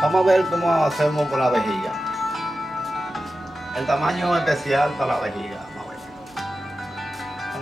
Vamos a ver cómo hacemos con la vejiga. El tamaño especial para la vejiga. Vamos a ver.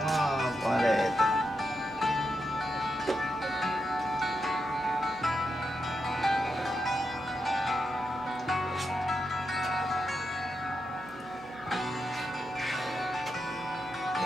Vamos a ponerle esto.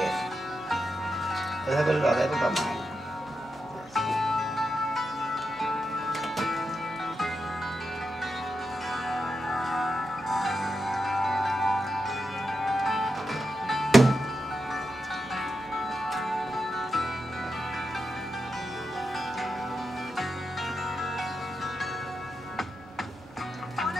Eso. Ese es el verdadero tamaño.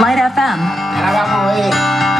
Light FM.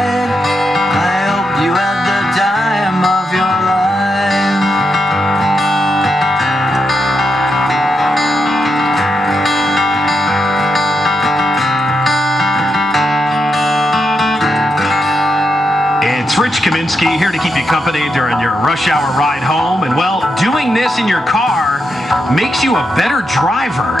company during your rush hour ride home. And well, doing this in your car makes you a better driver.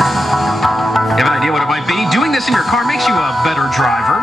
You have an idea what it might be? Doing this in your car makes you a better driver.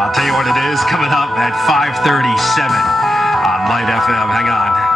I'll tell you what it is coming up at 537 on Light FM. Hang on.